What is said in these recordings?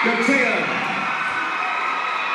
Latia.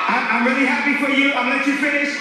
I, I'm really happy for you. I'll let you finish.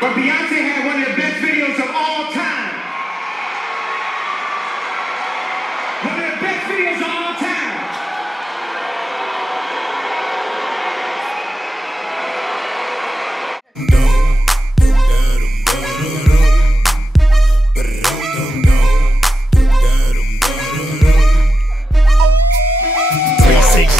But Beyonce had one of the best videos of all time.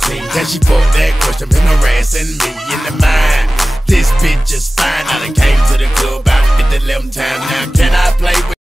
clean. Cause she put that question in her ass and me in the mind. This bitch is fine, I done